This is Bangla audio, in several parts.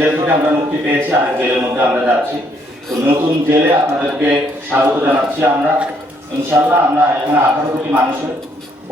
জেল থেকে আমরা মুক্তি পেয়েছি, আরেক জেলের মধ্যে আমরা যাচ্ছি। তো নতুন জেলে আপনাদেরকে স্বাগত জানাচ্ছি আমরা। ইনশাল্লাহ আমরা এখানে আঠারো কোটি মানুষের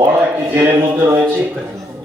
বড় একটি জেলের মধ্যে রয়েছি।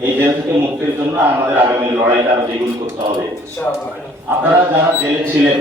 এই জেল থেকে মুক্তির জন্য আমাদের আগামী লড়াইটা আরও দ্বিগুণ করতে হবে। আপনারা যারা জেলে ছিলেন,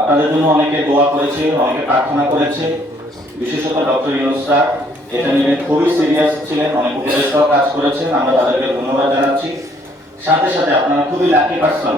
আপনাদের জন্য অনেকে দোয়া করেছে, অনেকে প্রার্থনা করেছে। বিশেষত ডক্টর ইউনুস স্যার, এটা নিয়ে খুবই সিরিয়াস ছিলেন, অনেক উপদেষ্টাও কাজ করেছেন। আমরা তাদেরকে ধন্যবাদ জানাচ্ছি। সাথে সাথে আপনারা খুবই লাকি পার্সন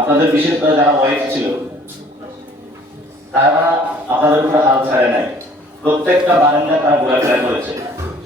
আপনাদের বিশেষ করে যারা ওয়াইফ ছিল, তারা আপনাদের উপরে হাল ছাড়ে নাই। প্রত্যেকটা বারান্দা তারা ঘোরাফেরা করেছে।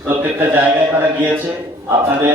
প্রত্যেকটা জায়গায় তারা গিয়েছে, আপনাদের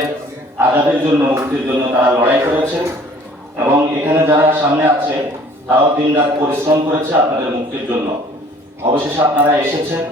আজাদের জন্য, মুক্তির জন্য তারা লড়াই করেছে এবং এখানে যারা সামনে আছে, তারাও দিন রাত পরিশ্রম করেছে আপনাদের মুক্তির জন্য। অবশেষে আপনারা এসেছেন,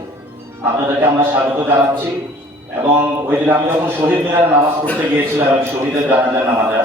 আপনাদেরকে আমরা স্বাগত জানাচ্ছি এবং ওই দিন আমি যখন শহীদ মিনারে নামাজ পড়তে গিয়েছিলাম শহীদের জানাজার নামাজা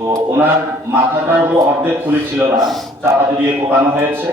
তো ওনার মাথাটার উপর অর্ধেক খুলি ছিল না, চাপা দিয়ে কোপানো হয়েছে।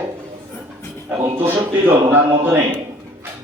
এবং চৌষট্টি জন ওনার মতো নেই।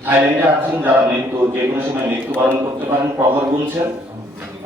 থাইল্যান্ডে আছেন যারা মৃত্যু, যে কোনো সময় মৃত্যুবরণ করতে পারেন, প্রহর গুনছেন।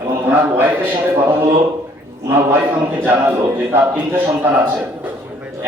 এবং ওনার ওয়াইফের সাথে কথা হলো, ওনার ওয়াইফ আমাকে জানালো যে তার তিনটা সন্তান আছে।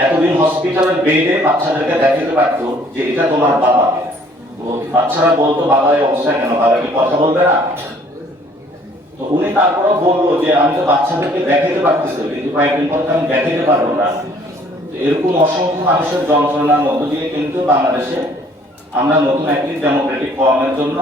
এতদিন হসপিটালের বেডে বাচ্চাদেরকে দেখাতে পারতো যে এটা তোমার বাবা। তো বাচ্চারা বলতো, বাবা, এই অবস্থা কেন? বাবা কি কথা বলবে না? তো উনি তারপরে বলল যে আমি তো বাচ্চাদেরকে দেখাতে পারতেছি কিন্তু কয়েকদিন পর আমি দেখাতে পারব না। এরকম অসংখ্য মানুষের যন্ত্রণার মধ্য দিয়ে কিন্তু বাংলাদেশে আমরা নতুন একটি ডেমোক্রেটিক ফর্মের জন্য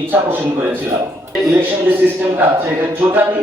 ইচ্ছা পোষণ করেছিলাম। ইলেকশন যে সিস্টেমটা আছে, এটা টোটালি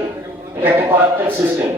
এটা একটা করাপ্টেড সিস্টেম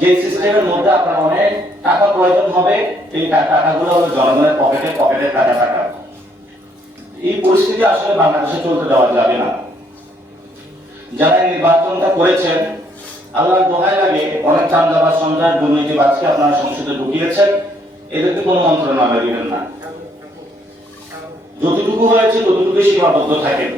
যে সিস্টেমের মধ্যে আপনার অনেক টাকা প্রয়োজন হবে, এই টাকাগুলো হলো জনগণের পকেটে পকেটের টাকা টাকা এই পরিস্থিতি আসলে বাংলাদেশে চলতে দেওয়া যাবে না। যারা নির্বাচনটা করেছেন, আল্লাহর দোহাই লাগে অনেক চান্দাবাজ সন্ত্রাস দুর্নীতিবাজকে আপনারা সংসদে ঢুকিয়েছেন। এদেরকে কোনো মন্ত্রণালয় দিবেন না। যতটুকু হয়েছে ততটুকু সীমাবদ্ধ থাকেন।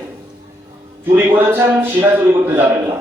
চুরি করেছেন, সেটা চুরি করতে যাবেন না।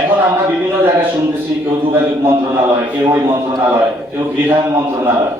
এখন আমরা বিভিন্ন জায়গায় শুনতেছি, কেউ যোগাযোগ মন্ত্রণালয়, কেউ ওই মন্ত্রণালয়, কেউ বিধান মন্ত্রণালয়।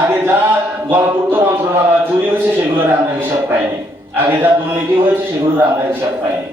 আগে যা গণপূর্ত মন্ত্রণালয় চুরি হয়েছে, সেগুলোর আমরা হিসাব পাইনি। আগে যা দুর্নীতি হয়েছে সেগুলোর আমরা হিসাব পাইনি।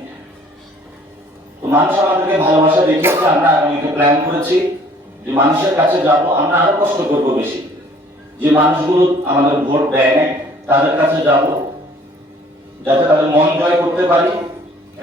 তো মানুষ আমাদেরকে ভালোবাসা দেখিয়েছে, আমরা আগামীতে প্ল্যান করেছি যে মানুষের কাছে যাব, আমরা আরও কষ্ট করব বেশি। যে মানুষগুলো আমাদের ভোট দেয় নাই, তাদের কাছে যাব, যাতে তাদের মন জয় করতে পারি।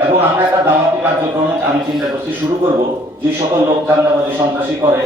এবং আমরা একটা দাওয়াতি কার্যক্রমে আমি চিন্তা করছি, শুরু করব। যে সকল লোক চান্দাবাজি সন্ত্রাসী করে,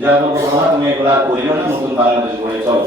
যারা বলব বাবা, তুমি এগুলো আর করিও না, নতুন বাংলাদেশ গড়ে চলো।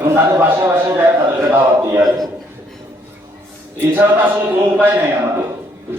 এবং তাদের বাসায় বাসায় যায়, তাদেরকে দাওয়াত দিয়ে আসব। এছাড়া তো আসলে কোনো উপায় নাই আমাদের।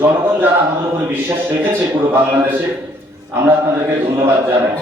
জনগণ যারা আমাদের উপরে বিশ্বাস রেখেছে পুরো বাংলাদেশে, আমরা আপনাদেরকে ধন্যবাদ জানাই।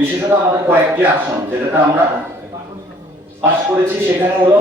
বিশেষত আমাদের কয়েকটি আসন, যেটাতে আমরা পাশ করেছি, সেখানে হলো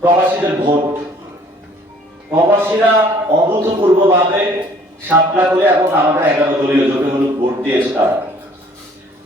প্রবাসীদের ভোট। প্রবাসীরা অভূতপূর্বভাবে সাপলা করে এবং আমাদের এগারো দলীয় জোটে হলো ভোট দিয়েছে তারা।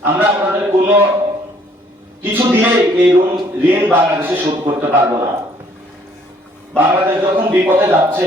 আমরা আপনাদের কোনো কিছু দিয়ে এই ঋণ বাংলাদেশে শোধ করতে পারব না। বাংলাদেশ যখন বিপথে যাচ্ছে,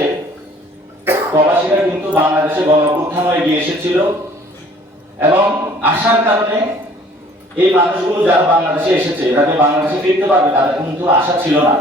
প্রবাসীরা কিন্তু বাংলাদেশে গণ অভ্যুত্থান হয়ে গিয়ে এসেছিল। এবং আসার কারণে এই মানুষগুলো যারা বাংলাদেশে এসেছে তাকে বাংলাদেশে ফিরতে পারবে, তাদের কিন্তু আশা ছিল না।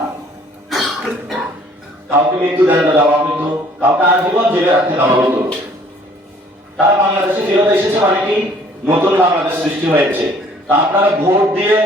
কাউকে মৃত্যু দণ্ড দেওয়া হতো কাউকে আজীবন জেলে রাখতে দেওয়া হতো তারা বাংলাদেশে ফেরত এসেছে অনেকেই নতুন বাংলাদেশ সৃষ্টি হয়েছে। তা আপনারা ভোট দিয়ে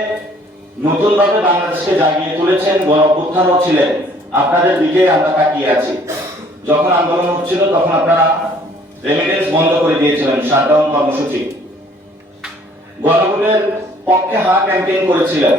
নতুন ভাবে বাংলাদেশকে জাগিয়ে তুলেছেন গণ অভ্যুত্থানও ছিলেন। আপনাদের দিকে আমরা তাকিয়ে আছি। যখন আন্দোলন হচ্ছিল, তখন আপনারা রেমিটেন্স বন্ধ করে দিয়েছিলেন শাটডাউন কর্মসূচি। গণভোটের পক্ষে হা ক্যাম্পেইন করেছিলেন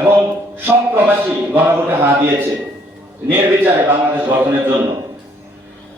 এবং সব প্রবাসী গণভোটে হা দিয়েছে, নির্বিচারে বাংলাদেশ গঠনের জন্য।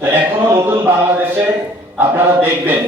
তো এখনও নতুন বাংলাদেশে আপনারা দেখবেন,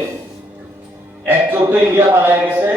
এক চোখে ইন্ডিয়া পালায় গেছে,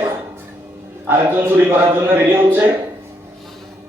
আরেকজন চুরি করার জন্য রেডি হচ্ছে।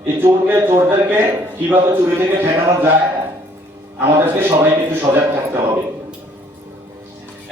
এই চোরকে, চোরদেরকে কীভাবে চুরি থেকে ঠেকানো যায়, আমাদেরকে সবাইকে একটু সজাগ থাকতে হবে।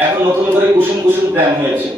এখন নতুন করে কুসুম কুসুম প্ল্যান হয়েছে।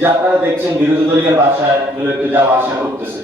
যে আপনারা দেখছেন, বিরোধী দলীয় বাসায় একটু যাওয়া আসা করতেছে।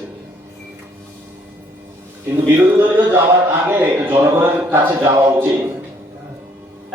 কিন্তু বিরোধী দলীয় যাওয়ার আগে জনগণের কাছে যাওয়া উচিত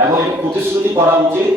এবং প্রতিশ্রুতি করা উচিত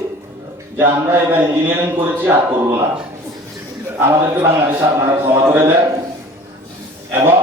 যে আমরা এবার ইঞ্জিনিয়ারিং করেছি, আর করব না। আমাদেরকে বাংলাদেশে আপনারা ক্ষমা করে দেন এবং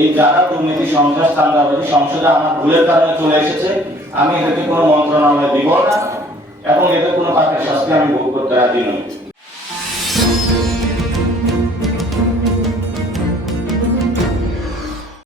এই যারা দুর্নীতি সন্ত্রাস চান্দাবাজি সংসদে আমার ভুলের কারণে চলে এসেছে, আমি এটাকে কোনো মন্ত্রণালয়ে দিব না, এবং এদের কোনো পাখির শাস্তি আমি ভোগ করতে রাজি নই।